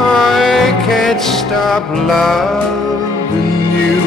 I can't stop loving you.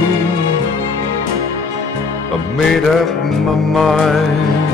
I've made up my mind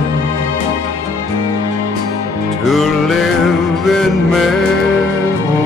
to live in memory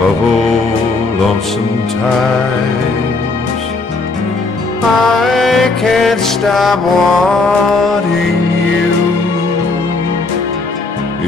of old lonesome times. I can't stop wanting you.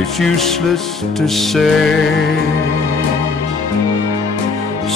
It's useless to say.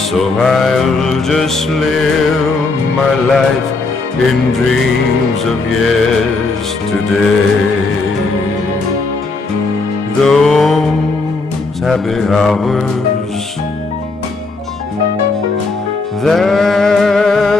So I'll just live my life in dreams of yesterday. Those happy hours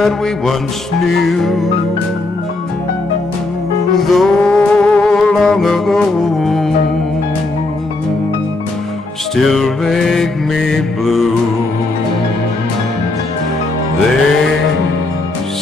that we once knew, though long ago, still make me blue. They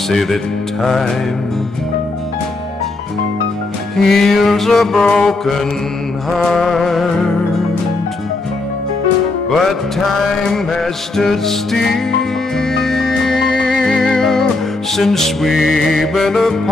say that time heals a broken heart, but time has stood still since we've been apart.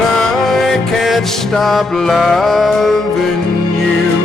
I can't stop loving you.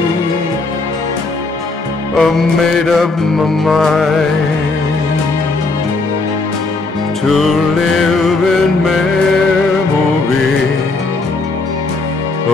I've made up my mind to live in memory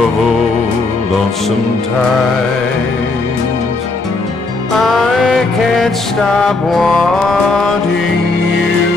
of old lonesome times can't stop wanting you.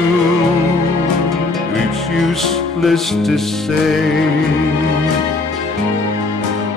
It's useless to say.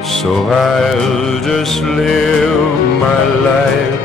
So I'll just live my life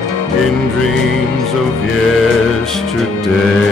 in dreams of yesterday.